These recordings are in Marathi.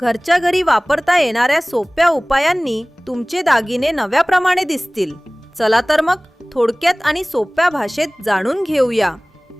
घरच्या घरी वापरता येणाऱ्या सोप्या उपायांनी तुमचे दागिने नव्याप्रमाणे दिसतील. चला तर मग थोडक्यात आणि सोप्या भाषेत जाणून घेऊया.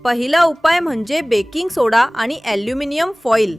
पहिला उपाय म्हणजे बेकिंग सोडा आणि ॲल्युमिनियम फॉईल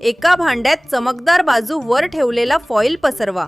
एका भांड्यात चमकदार बाजू वर ठेवलेला फॉईल पसरवा.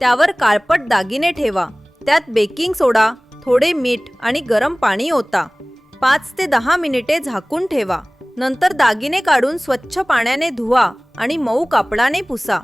त्यावर काळपट दागिने ठेवा. त्यात बेकिंग सोडा थोडे मीठ आणि गरम पाणी ओता. पाच ते दहा मिनिटे झाकून ठेवा. नंतर दागिने काढून स्वच्छ पाण्याने धुवा आणि मऊ कापडाने पुसा.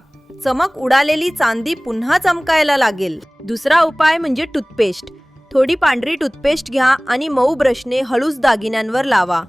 चमक उडालेली चांदी पुन्हा चमकायला लागेल. दुसरा उपाय म्हणजे टूथपेस्ट. थोडी पांढरी टूथपेस्ट घ्या आणि मऊ ब्रशने हळूच दागिन्यांवर लावा.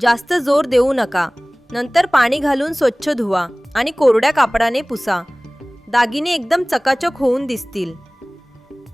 जास्त जोर देऊ नका. नंतर पाणी घालून स्वच्छ धुवा आणि कोरड्या कापडाने पुसा. दागिने एकदम चकाचक होऊन दिसतील.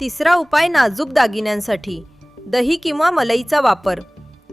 तिसरा उपाय नाजूक दागिन्यांसाठी. दही किंवा मलईचा वापर.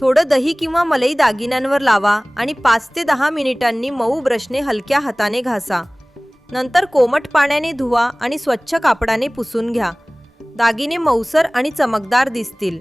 थोडं दही किंवा मलई दागिन्यांवर लावा आणि पाच ते दहा मिनिटांनी मऊ ब्रशने हलक्या हाताने घासा. नंतर कोमट पाण्याने धुवा आणि स्वच्छ कापडाने पुसून घ्या. दागिने मऊसर आणि चमकदार दिसतील.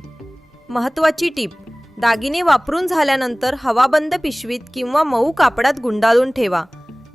महत्त्वाची टीप दागिने वापरून झाल्यानंतर हवाबंद पिशवीत किंवा मऊ कापडात गुंडाळून ठेवा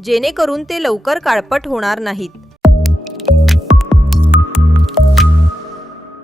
जेणेकरून ते लवकर काळपट होणार नाहीत.